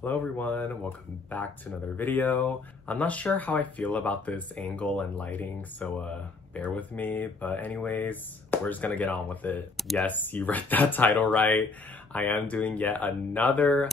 Hello everyone, welcome back to another video. I'm not sure how I feel about this angle and lighting, so uh, bear with me. But anyways, we're just gonna get on with it. Yes, you read that title right. I am doing yet another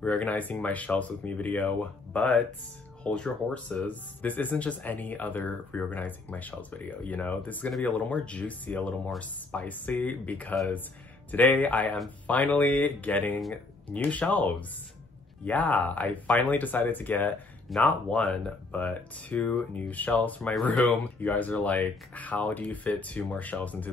reorganizing my shelves with me video, but hold your horses. This isn't just any other reorganizing my shelves video, you know? This is gonna be a little more juicy, a little more spicy because today I am finally getting new shelves yeah, I finally decided to get not one, but two new shelves for my room. You guys are like, how do you fit two more shelves into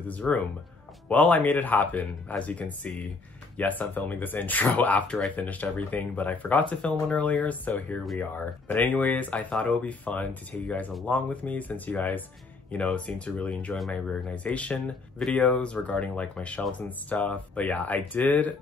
this room? Well, I made it happen, as you can see. Yes, I'm filming this intro after I finished everything, but I forgot to film one earlier, so here we are. But anyways, I thought it would be fun to take you guys along with me since you guys you know, seem to really enjoy my reorganization videos regarding like my shelves and stuff. But yeah, I did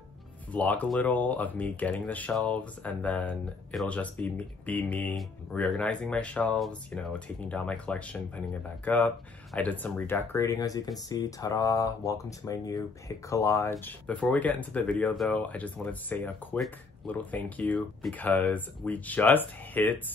vlog a little of me getting the shelves and then it'll just be me, be me reorganizing my shelves, you know, taking down my collection, putting it back up. I did some redecorating as you can see, ta-da, welcome to my new pic collage. Before we get into the video though, I just wanted to say a quick little thank you because we just hit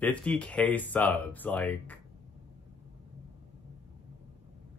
50k subs, like,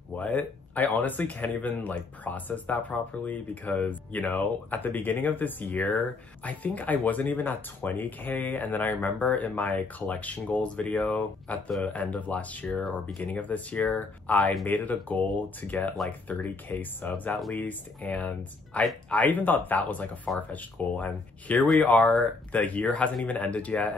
what? I honestly can't even like process that properly because, you know, at the beginning of this year, I think I wasn't even at 20k and then I remember in my collection goals video at the end of last year or beginning of this year, I made it a goal to get like 30k subs at least and I, I even thought that was like a far-fetched goal and here we are, the year hasn't even ended yet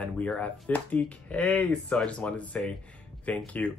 and we are at 50k so I just wanted to say thank you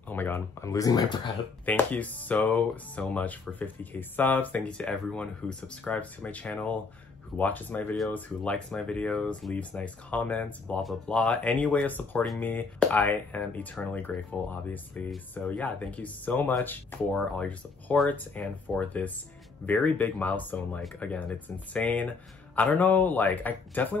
Oh my god, I'm losing my breath. Thank you so, so much for 50k subs. Thank you to everyone who subscribes to my channel, who watches my videos, who likes my videos, leaves nice comments, blah, blah, blah. Any way of supporting me, I am eternally grateful, obviously. So yeah, thank you so much for all your support and for this very big milestone. Like, again, it's insane. I don't know, like, I definitely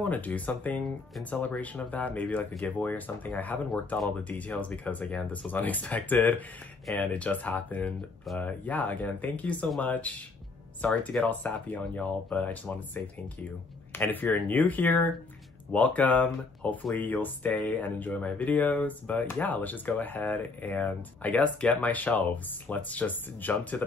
want to do something in celebration of that, maybe like a giveaway or something. I haven't worked out all the details because, again, this was unexpected and it just happened. But yeah, again, thank you so much. Sorry to get all sappy on y'all, but I just wanted to say thank you. And if you're new here, welcome. Hopefully you'll stay and enjoy my videos. But yeah, let's just go ahead and I guess get my shelves. Let's just jump to the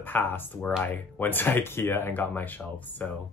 past where I went to Ikea and got my shelves. So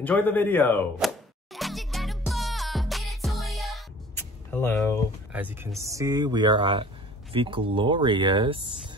Enjoy the video. Hello. As you can see, we are at the glorious,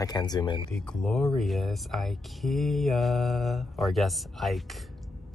I can't zoom in, the glorious Ikea, or I guess Ike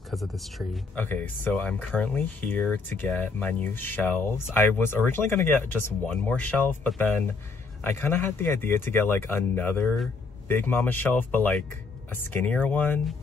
because of this tree. Okay, so I'm currently here to get my new shelves. I was originally gonna get just one more shelf, but then I kind of had the idea to get like another Big Mama shelf, but like a skinnier one.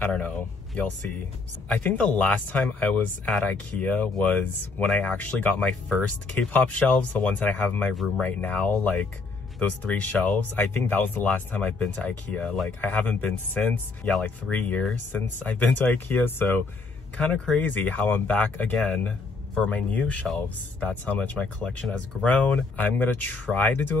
I don't know, y'all see. I think the last time I was at Ikea was when I actually got my first K-pop shelves, the ones that I have in my room right now, like those three shelves. I think that was the last time I've been to Ikea. Like I haven't been since, yeah, like three years since I've been to Ikea. So kind of crazy how I'm back again for my new shelves. That's how much my collection has grown. I'm gonna try to do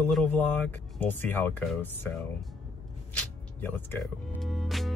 a little vlog. We'll see how it goes. So yeah, let's go.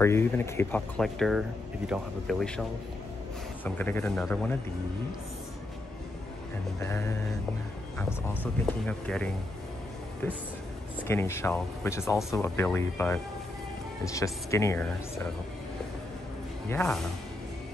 Are you even a K-pop collector if you don't have a Billy shelf? So I'm gonna get another one of these. And then I was also thinking of getting this skinny shelf, which is also a Billy, but it's just skinnier, so yeah.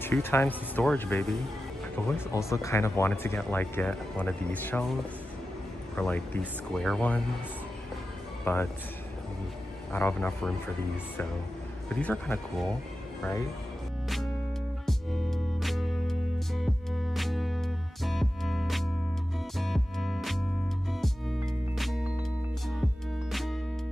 Two times the storage, baby. I've always also kind of wanted to get like get one of these shelves or like these square ones, but I don't have enough room for these, so but these are kind of cool, right?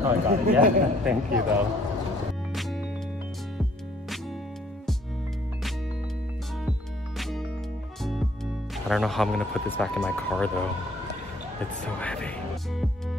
Oh, I got it. Yeah. Thank you, though. I don't know how I'm gonna put this back in my car though. It's so heavy.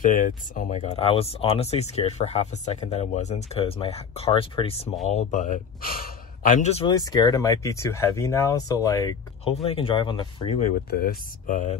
Fits. Oh my God. I was honestly scared for half a second that it wasn't because my car is pretty small, but I'm just really scared it might be too heavy now. So like, hopefully I can drive on the freeway with this, but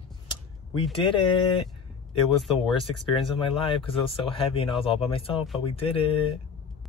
we did it. It was the worst experience of my life because it was so heavy and I was all by myself, but we did it.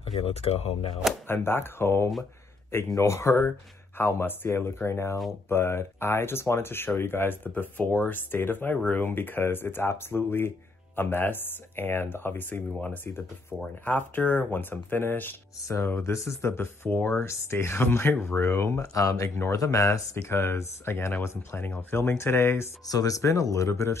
Okay, let's go home now. I'm back home. Ignore how musty I look right now, but I just wanted to show you guys the before state of my room because it's absolutely a mess and obviously we want to see the before and after once I'm finished. So this is the before state of my room. Um, ignore the mess because again, I wasn't planning on filming today. So there's been a little bit of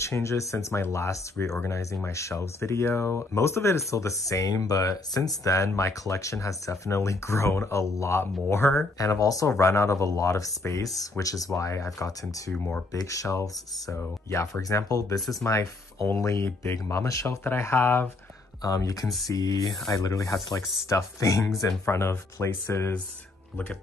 changes since my last reorganizing my shelves video. Most of it is still the same, but since then my collection has definitely grown a lot more. And I've also run out of a lot of space, which is why I've gotten to more big shelves. So yeah, for example, this is my only big mama shelf that I have. Um, you can see I literally had to like stuff things in front of places. Look at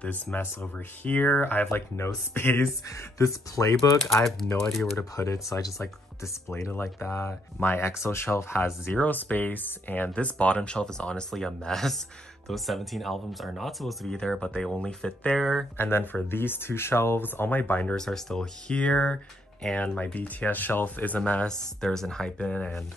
this mess over here. I have like no space. This playbook, I have no idea where to put it. So I just like displayed it like that. My EXO shelf has zero space and this bottom shelf is honestly a mess. Those 17 albums are not supposed to be there, but they only fit there. And then for these two shelves, all my binders are still here and my BTS shelf is a mess. There's ENHYPEN and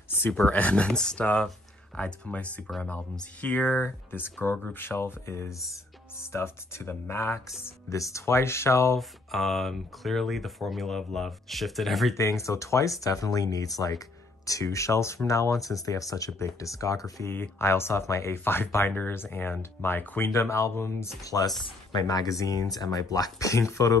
Super M and stuff. I had to put my Super M albums here. This girl group shelf is stuffed to the max. This Twice shelf, um, clearly the formula of love shifted everything. So Twice definitely needs like two shelves from now on since they have such a big discography. I also have my A5 binders and my Queendom albums, plus my magazines and my Blackpink photo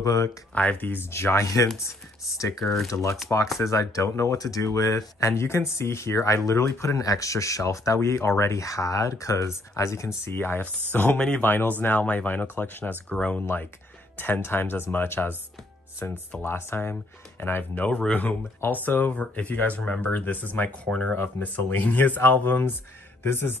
book. I have these giant sticker deluxe boxes I don't know what to do with. And you can see here, I literally put an extra shelf that we already had because as you can see, I have so many vinyls now. My vinyl collection has grown like 10 times as much as since the last time and I have no room. Also, if you guys remember, this is my corner of miscellaneous albums. This is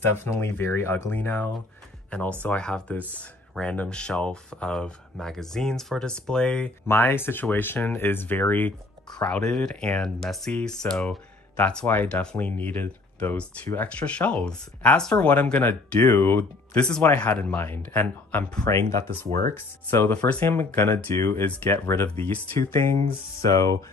definitely very ugly now. And also I have this random shelf of magazines for display. My situation is very crowded and messy, so that's why I definitely needed those two extra shelves. As for what I'm gonna do, this is what I had in mind and I'm praying that this works. So the first thing I'm gonna do is get rid of these two things. So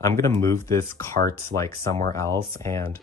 I'm gonna move this cart like somewhere else and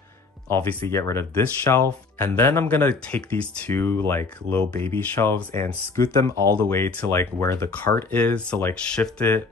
obviously get rid of this shelf. And then I'm gonna take these two like little baby shelves and scoot them all the way to like where the cart is. So like shift it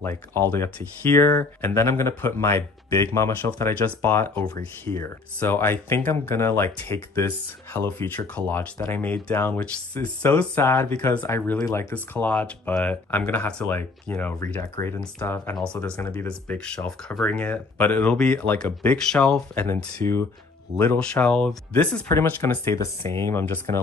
like all the way up to here. And then I'm gonna put my big mama shelf that I just bought over here. So I think I'm gonna like take this Hello Future collage that I made down, which is so sad because I really like this collage, but I'm gonna have to like, you know, redecorate and stuff. And also there's gonna be this big shelf covering it, but it'll be like a big shelf and then two little shelves. This is pretty much gonna stay the same. I'm just gonna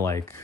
like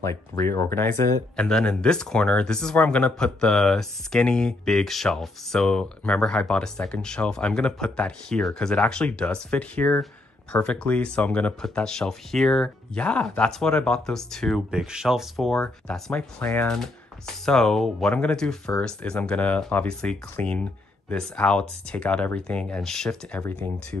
like reorganize it. And then in this corner, this is where I'm gonna put the skinny big shelf. So remember how I bought a second shelf? I'm gonna put that here because it actually does fit here perfectly. So I'm gonna put that shelf here. Yeah, that's what I bought those two big shelves for. That's my plan. So what I'm gonna do first is I'm gonna obviously clean this out, take out everything and shift everything to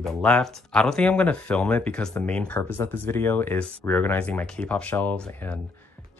the left. I don't think I'm gonna film it because the main purpose of this video is reorganizing my K-pop shelves and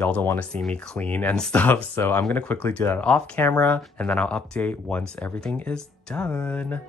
y'all don't want to see me clean and stuff. So I'm going to quickly do that off camera and then I'll update once everything is done.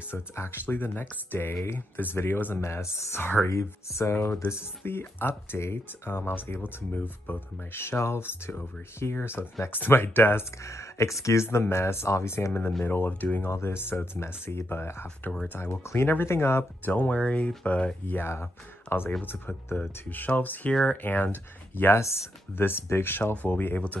So it's actually the next day. This video is a mess, sorry. So this is the update. Um, I was able to move both of my shelves to over here, so it's next to my desk. Excuse the mess. Obviously, I'm in the middle of doing all this, so it's messy, but afterwards I will clean everything up. Don't worry, but yeah, I was able to put the two shelves here, and yes, this big shelf will be able to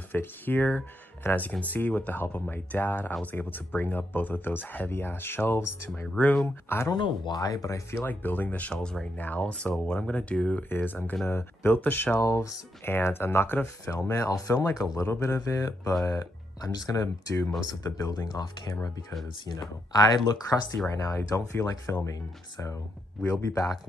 fit here. And as you can see, with the help of my dad, I was able to bring up both of those heavy ass shelves to my room. I don't know why, but I feel like building the shelves right now. So what I'm gonna do is I'm gonna build the shelves and I'm not gonna film it. I'll film like a little bit of it, but I'm just gonna do most of the building off camera because, you know, I look crusty right now. I don't feel like filming. So we'll be back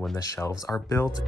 when the shelves are built.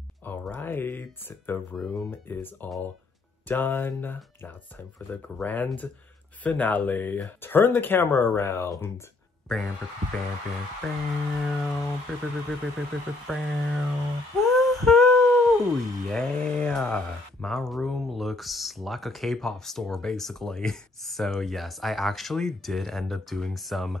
Right, the room is all done. Now it's time for the grand finale. Turn the camera around. Bam, bam, bam, bam, bam. Bam, bam, bam, bam, bam, bam, bam, bam. Woohoo! Yeah! My room looks like a K-pop store, basically. So yes, I actually did end up doing some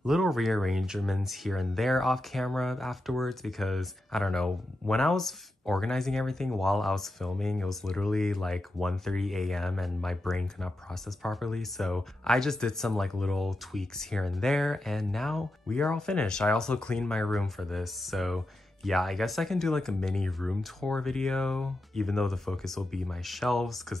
little rearrangements here and there off camera afterwards because I don't know, when I was organizing everything while I was filming, it was literally like 1.30 a.m. and my brain could not process properly. So I just did some like little tweaks here and there and now we are all finished. I also cleaned my room for this. So yeah, I guess I can do like a mini room tour video, even though the focus will be my shelves because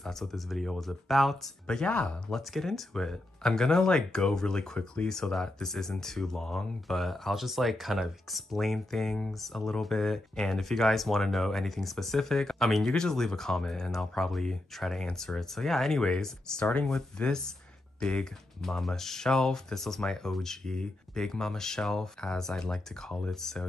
that's what this video was about. But yeah, let's get into it. I'm gonna like go really quickly so that this isn't too long, but I'll just like kind of explain things a little bit. And if you guys wanna know anything specific, I mean, you could just leave a comment and I'll probably try to answer it. So yeah, anyways, starting with this Big Mama shelf. This was my OG Big Mama shelf, as I like to call it. So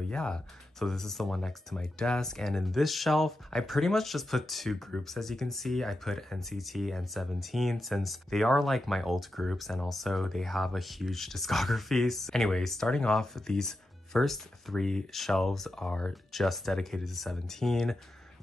yeah, so this is the one next to my desk. And in this shelf, I pretty much just put two groups, as you can see. I put NCT and 17 since they are like my old groups and also they have a huge discography. Anyway, starting off, these first three shelves are just dedicated to 17.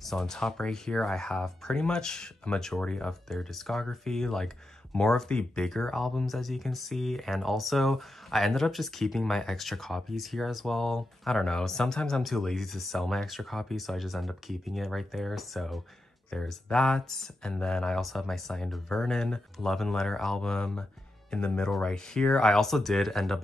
So on top right here, I have pretty much a majority of their discography, like more of the bigger albums as you can see and also I ended up just keeping my extra copies here as well. I don't know, sometimes I'm too lazy to sell my extra copies so I just end up keeping it right there. So there's that. And then I also have my signed Vernon Love and Letter album in the middle right here. I also did end up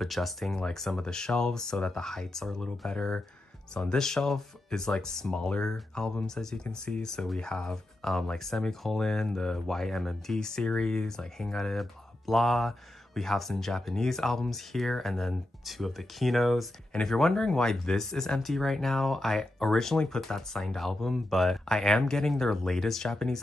adjusting like some of the shelves so that the heights are a little better. So on this shelf is like smaller albums as you can see. So we have um, like Semicolon, the YMMD series, like Hengare, blah, blah. We have some Japanese albums here and then two of the Kihnos. And if you're wondering why this is empty right now, I originally put that signed album, but I am getting their latest Japanese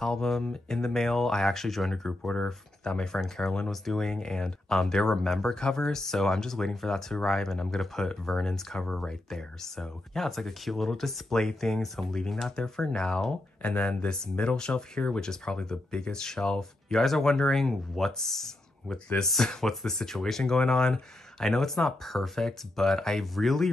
album in the mail. I actually joined a group order that my friend Carolyn was doing and um, there were member covers. So I'm just waiting for that to arrive and I'm gonna put Vernon's cover right there. So yeah, it's like a cute little display thing. So I'm leaving that there for now. And then this middle shelf here, which is probably the biggest shelf. You guys are wondering what's with this, what's the situation going on. I know it's not perfect, but I really,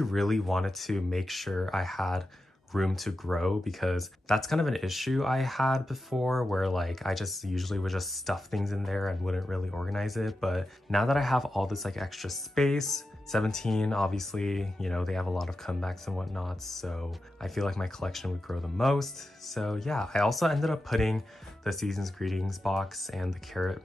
really wanted to make sure I had room to grow because that's kind of an issue I had before where like I just usually would just stuff things in there and wouldn't really organize it. But now that I have all this like extra space, 17, obviously, you know, they have a lot of comebacks and whatnot, so I feel like my collection would grow the most. So yeah, I also ended up putting the Season's Greetings box and the Carat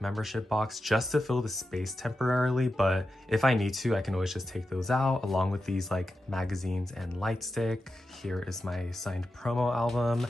membership box just to fill the space temporarily, but if I need to, I can always just take those out along with these like magazines and light stick. Here is my signed promo album.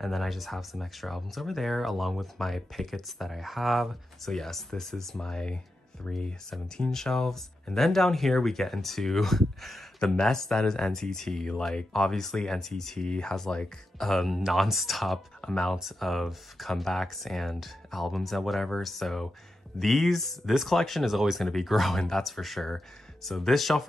And then I just have some extra albums over there along with my pickets that I have. So yes, this is my 317 shelves. And then down here we get into the mess that is NCT. Like obviously NCT has like a non-stop amount of comebacks and albums and whatever. So these, this collection is always going to be growing, that's for sure. So this shelf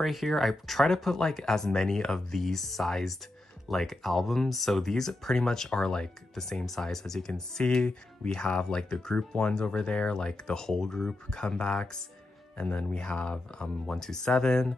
right here, I try to put like as many of these sized like albums. So these pretty much are like the same size as you can see. We have like the group ones over there, like the whole group comebacks. And then we have um, 127,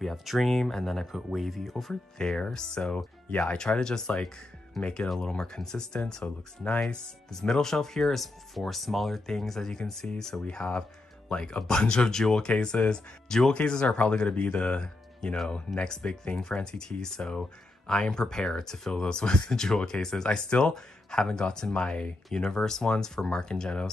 we have Dream, and then I put WayV over there. So yeah, I try to just like make it a little more consistent so it looks nice. This middle shelf here is for smaller things as you can see. So we have like a bunch of jewel cases. Jewel cases are probably gonna be the, you know, next big thing for NCT. So I am prepared to fill those with jewel cases. I still haven't gotten my universe ones for Mark and Jeno,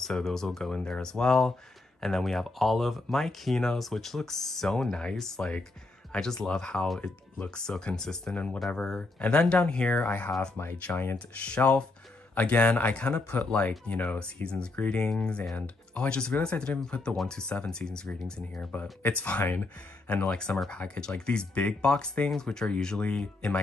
so those will go in there as well. And then we have all of my Kihnos, which looks so nice. Like, I just love how it looks so consistent and whatever. And then down here, I have my giant shelf. Again, I kind of put like, you know, season's greetings and, oh, I just realized I didn't even put the 127 season's greetings in here, but it's fine. And like summer package, like these big box things, which are usually in my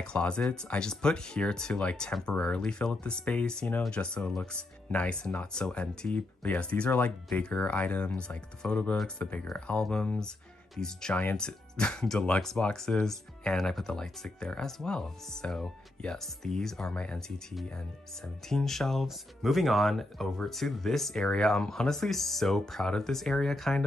closets, I just put here to like temporarily fill up the space, you know, just so it looks nice and not so empty. But yes, these are like bigger items, like the photo books, the bigger albums, these giant deluxe boxes and I put the light stick there as well. So yes, these are my NCT and 17 shelves. Moving on over to this area, I'm honestly so proud of this area kind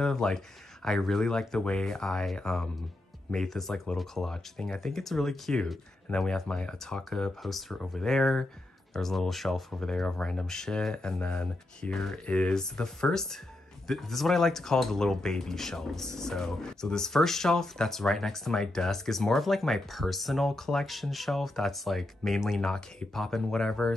of like I really like the way I um, made this like little collage thing. I think it's really cute. And then we have my Attacca poster over there. There's a little shelf over there of random shit. And then here is the first this is what I like to call the little baby shelves. So, so this first shelf that's right next to my desk is more of like my personal collection shelf that's like mainly not K-pop and whatever.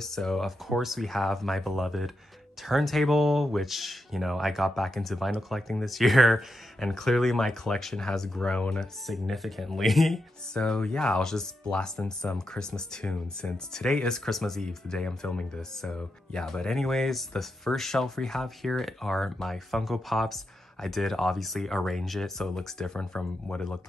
So of course we have my beloved turntable, which, you know, I got back into vinyl collecting this year, and clearly my collection has grown significantly. so yeah, I'll just blast in some Christmas tunes since today is Christmas Eve, the day I'm filming this. So yeah, but anyways, the first shelf we have here are my Funko Pops. I did obviously arrange it so it looks different from what it looked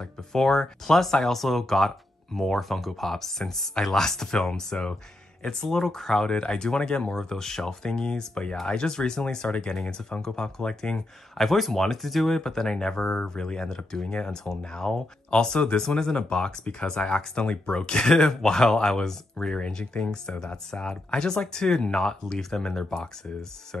like before. Plus, I also got more Funko Pops since I last filmed, so it's a little crowded. I do want to get more of those shelf thingies, but yeah, I just recently started getting into Funko Pop collecting. I've always wanted to do it, but then I never really ended up doing it until now. Also, this one is in a box because I accidentally broke it while I was rearranging things, so that's sad. I just like to not leave them in their boxes. So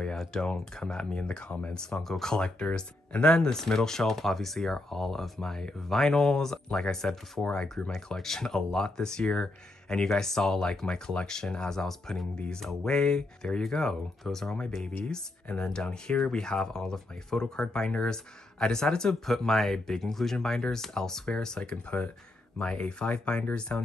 yeah, don't come at me in the comments, Funko collectors. And then this middle shelf obviously are all of my vinyls. Like I said before, I grew my collection a lot this year and you guys saw like my collection as I was putting these away. There you go. Those are all my babies. And then down here we have all of my photo card binders. I decided to put my big inclusion binders elsewhere so I can put my A5 binders down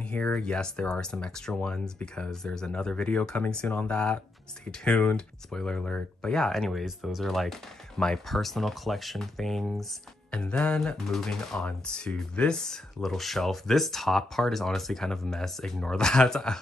here. Yes, there are some extra ones because there's another video coming soon on that. Stay tuned, spoiler alert. But yeah, anyways, those are like my personal collection things. And then moving on to this little shelf. This top part is honestly kind of a mess. Ignore that.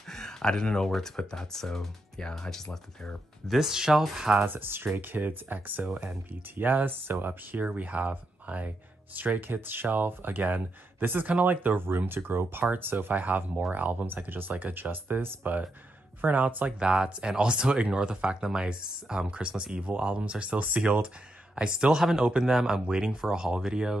I didn't know where to put that, so yeah, I just left it there. This shelf has Stray Kids, EXO, and BTS. So up here we have my Stray Kids shelf. Again, this is kind of like the room to grow part. So if I have more albums, I could just like adjust this, but for now it's like that. And also ignore the fact that my um, Christmas EveL albums are still sealed. I still haven't opened them. I'm waiting for a haul video.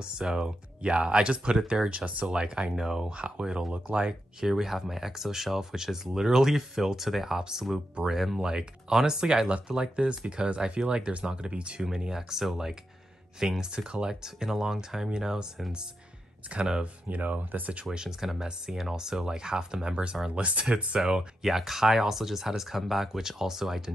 So yeah, I just put it there just so like I know how it'll look like. Here we have my EXO shelf, which is literally filled to the absolute brim. Like honestly, I left it like this because I feel like there's not gonna be too many EXO like things to collect in a long time, you know, since it's kind of, you know, the situation's kind of messy and also like half the members are enlisted. So yeah, Kai also just had his comeback, which also I did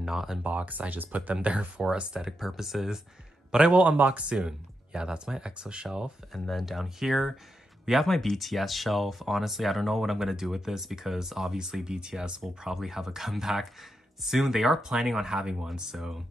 not unbox. I just put them there for aesthetic purposes but I will unbox soon. Yeah, that's my EXO shelf. And then down here, we have my BTS shelf. Honestly, I don't know what I'm gonna do with this because obviously BTS will probably have a comeback soon. They are planning on having one, so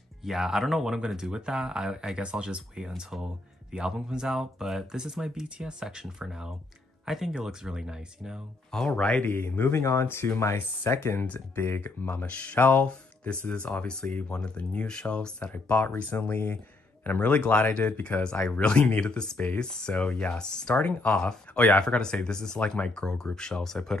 yeah, I don't know what I'm gonna do with that. I, I guess I'll just wait until the album comes out, but this is my BTS section for now. I think it looks really nice, you know? Alrighty, moving on to my second big mama shelf. This is obviously one of the new shelves that I bought recently. And I'm really glad I did because I really needed the space. So yeah, starting off, oh yeah, I forgot to say, this is like my girl group shelf. So I put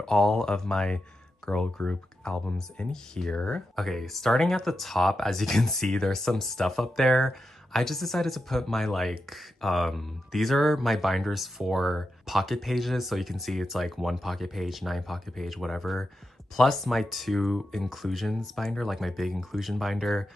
all of my girl group albums in here. Okay, starting at the top, as you can see, there's some stuff up there. I just decided to put my like, um, these are my binders for pocket pages. So you can see it's like one pocket page, nine pocket page, whatever. Plus my two inclusions binder, like my big inclusion binder.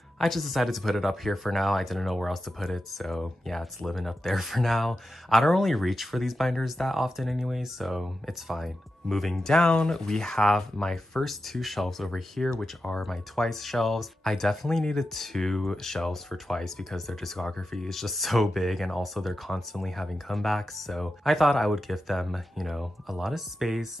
I just decided to put it up here for now. I didn't know where else to put it, so yeah, it's living up there for now. I don't really reach for these binders that often anyway, so it's fine. Moving down, we have my first two shelves over here, which are my Twice shelves. I definitely needed two shelves for Twice because their discography is just so big and also they're constantly having comebacks. So I thought I would give them, you know, a lot of space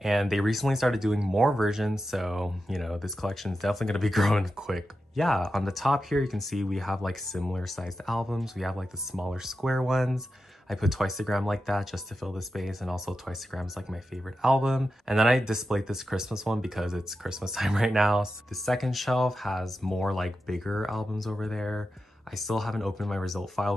and they recently started doing more versions. So, you know, this collection is definitely gonna be growing quick yeah, on the top here, you can see we have like similar sized albums. We have like the smaller square ones. I put Twicetagram like that just to fill the space and also Twicetagram is like my favorite album. And then I displayed this Christmas one because it's Christmas time right now. So the second shelf has more like bigger albums over there. I still haven't opened my result file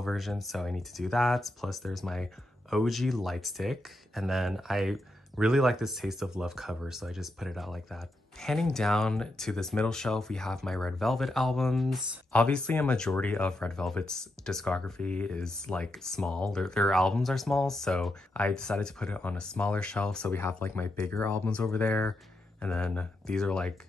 version, so I need to do that. Plus there's my OG light stick. And then I really like this Taste of Love cover, so I just put it out like that. Panning down to this middle shelf, we have my Red Velvet albums. Obviously, a majority of Red Velvet's discography is like small. Their, their albums are small, so I decided to put it on a smaller shelf. So we have like my bigger albums over there, and then these are like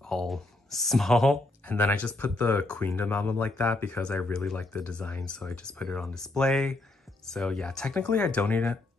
all small. And then I just put the Queendom album like that because I really like the design, so I just put it on display. So yeah, technically I don't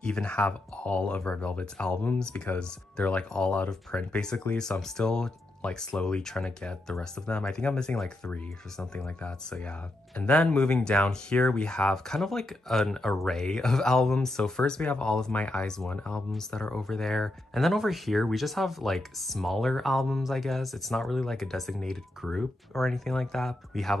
even have all of Red Velvet's albums because they're like all out of print basically. So I'm still like slowly trying to get the rest of them. I think I'm missing like three or something like that. So yeah. And then moving down here, we have kind of like an array of albums. So first we have all of my IZ*ONE albums that are over there. And then over here, we just have like smaller albums, I guess. It's not really like a designated group or anything like that. We have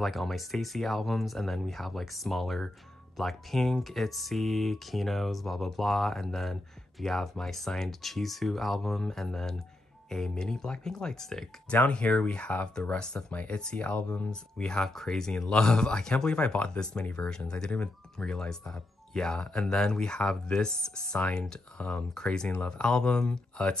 like all my STAYC albums and then we have like smaller Blackpink, ITZY, Kihnos, blah, blah, blah. And then we have my signed Jisoo album and then a mini Blackpink light stick. Down here, we have the rest of my ITZY albums. We have Crazy in Love. I can't believe I bought this many versions. I didn't even realize that. Yeah, and then we have this signed um, Crazy in Love album. Uh, it's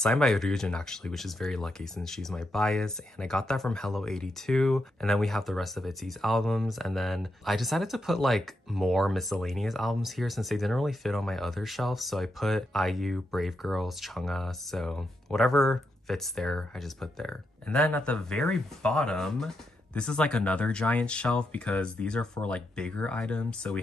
signed by Ryujin actually, which is very lucky since she's my bias. And I got that from Hello82. And then we have the rest of ITZY's albums. And then I decided to put like more miscellaneous albums here since they didn't really fit on my other shelf. So I put IU, Brave Girls, Chungha. So whatever fits there, I just put there. And then at the very bottom, this is like another giant shelf because these are for like bigger items. So we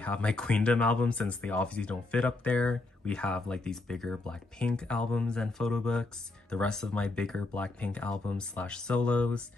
have my Queendom album since they obviously don't fit up there. We have like these bigger Blackpink albums and photo books. The rest of my bigger Blackpink albums slash solos.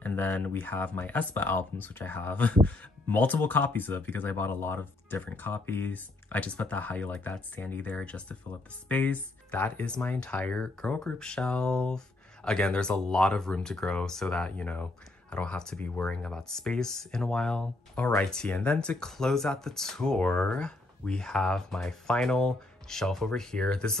And then we have my aespa albums, which I have multiple copies of because I bought a lot of different copies. I just put that How You Like That Sandy there just to fill up the space. That is my entire girl group shelf. Again, there's a lot of room to grow so that, you know, I don't have to be worrying about space in a while. Alrighty, and then to close out the tour, we have my final shelf over here. This is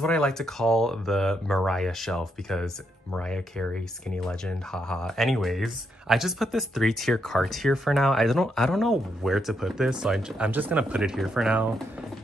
what I like to call the Mariah shelf because Mariah Carey, skinny legend, haha. Anyways, I just put this three tier cart here for now. I don't I don't know where to put this, so I'm just gonna put it here for now.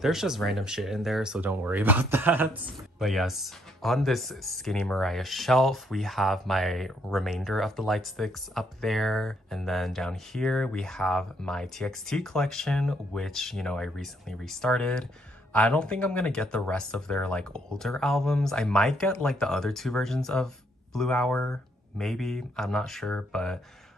There's just random shit in there, so don't worry about that. But yes, on this Skinny Mariah shelf, we have my remainder of the light sticks up there. And then down here, we have my TXT collection, which, you know, I recently restarted. I don't think I'm gonna get the rest of their like older albums. I might get like the other two versions of Blue Hour, maybe, I'm not sure, but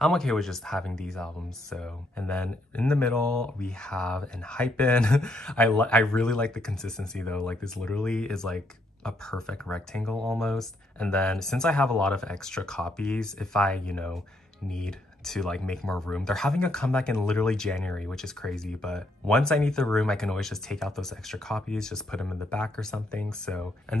I'm okay with just having these albums, so. And then in the middle, we have ENHYPEN. I, I really like the consistency though, like this literally is like a perfect rectangle almost. And then since I have a lot of extra copies, if I, you know, need to like make more room. They're having a comeback in literally January, which is crazy. But once I need the room, I can always just take out those extra copies, just put them in the back or something. So, and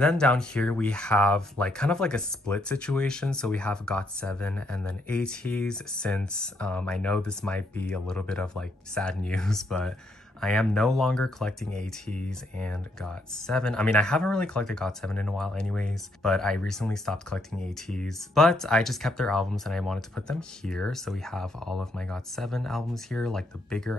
then down here we have like kind of like a split situation. So we have GOT7 and then ATEEZ since um, I know this might be a little bit of like sad news, but I am no longer collecting ATEEZ and GOT7. I mean, I haven't really collected GOT7 in a while anyways, but I recently stopped collecting ATEEZ, But I just kept their albums and I wanted to put them here. So we have all of my GOT7 albums here, like the bigger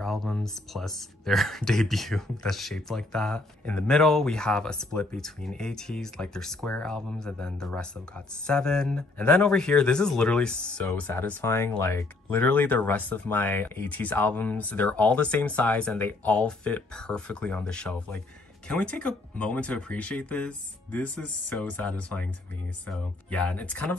albums, plus their debut that's shaped like that. In the middle, we have a split between ATEEZ, like their square albums, and then the rest of GOT7. And then over here, this is literally so satisfying. Like literally the rest of my ATEEZ albums, they're all the same size and they all fit perfectly on the shelf. Like can we take a moment to appreciate this? This is so satisfying to me. So yeah, and it's kind of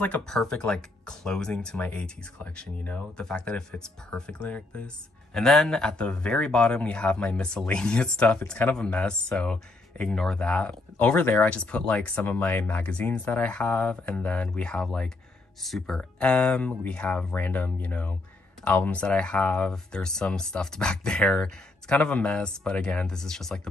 like a perfect like closing to my ATEEZ collection, you know? The fact that it fits perfectly like this. And then at the very bottom, we have my miscellaneous stuff. It's kind of a mess, so ignore that. Over there, I just put like some of my magazines that I have. And then we have like Super M. We have random, you know, albums that I have. There's some stuffed back there. It's kind of a mess, but again, this is just like the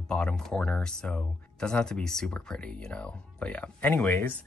bottom corner, so it doesn't have to be super pretty, you know? But yeah, anyways,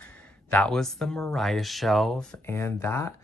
that was the Mariah shelf, and that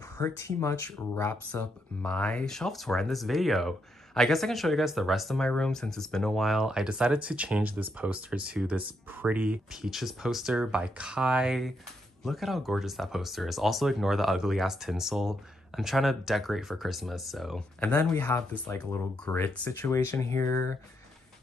pretty much wraps up my shelf tour in this video. I guess I can show you guys the rest of my room since it's been a while. I decided to change this poster to this pretty Peaches poster by Kai. Look at how gorgeous that poster is. Also ignore the ugly ass tinsel. I'm trying to decorate for Christmas, so. And then we have this like little grit situation here.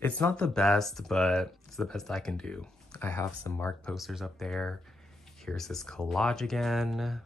It's not the best, but it's the best I can do. I have some Mark posters up there. Here's this collage again.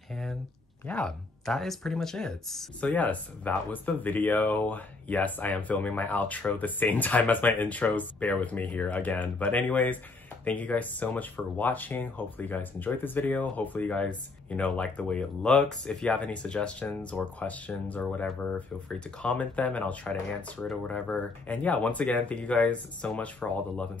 And yeah, that is pretty much it. So yes, that was the video. Yes, I am filming my outro the same time as my intros. Bear with me here again. But anyways, Thank you guys so much for watching. Hopefully you guys enjoyed this video. Hopefully you guys, you know, like the way it looks. If you have any suggestions or questions or whatever, feel free to comment them and I'll try to answer it or whatever. And yeah, once again, thank you guys so much for all the love and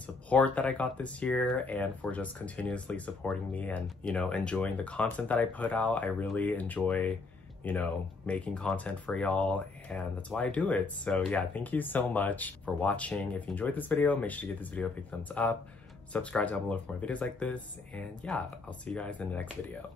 support that I got this year and for just continuously supporting me and, you know, enjoying the content that I put out. I really enjoy you know, making content for y'all and that's why I do it. So yeah, thank you so much for watching. If you enjoyed this video, make sure to give this video a big thumbs up subscribe down below for more videos like this. And yeah, I'll see you guys in the next video.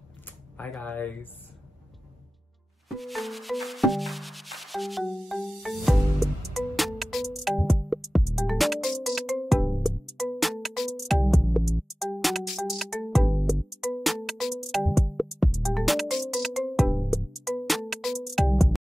Bye guys.